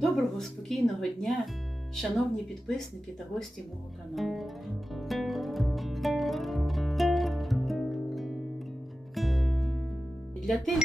Доброго спокійного дня, шановні підписники та гості мого каналу. Для тих,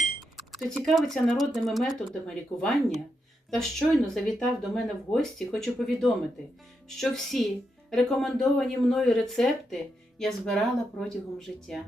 хто цікавиться народними методами лікування та щойно завітав до мене в гості, хочу повідомити, що всі рекомендовані мною рецепти я збирала протягом життя.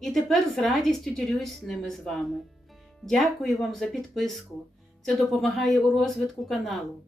І тепер з радістю ділюсь ними з вами. Дякую вам за підписку. Це допомагає у розвитку каналу.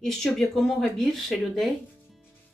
І щоб якомога більше людей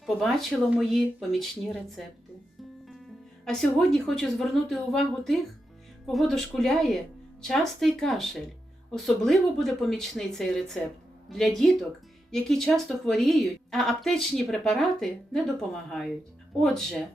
побачило мої помічні рецепти. А сьогодні хочу звернути увагу тих, кого дошкуляє частий кашель. Особливо буде помічний цей рецепт для діток, які часто хворіють, а аптечні препарати не допомагають. Отже,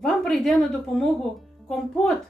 вам прийде на допомогу компот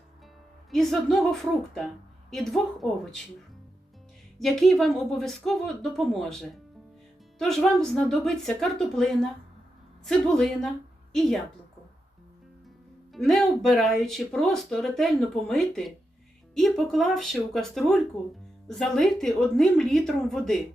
із одного фрукта і двох овочів, який вам обов'язково допоможе. Тож вам знадобиться картоплина, цибулина і яблуко. Не оббираючи, просто ретельно помити і, поклавши у каструльку, залити одним літром води.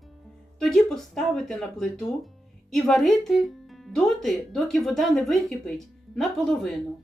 Тоді поставити на плиту і варити доти, доки вода не википить наполовину.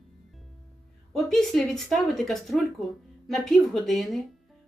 Опісля відставити каструльку на півгодини,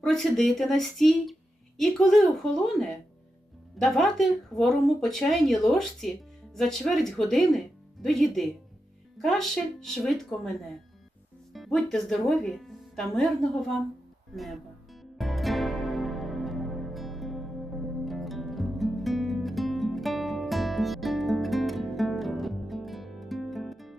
процідити на стій і, коли охолоне, давати хворому по чайній ложці за чверть години до їди. Кашель швидко мене. Будьте здорові та мирного вам неба!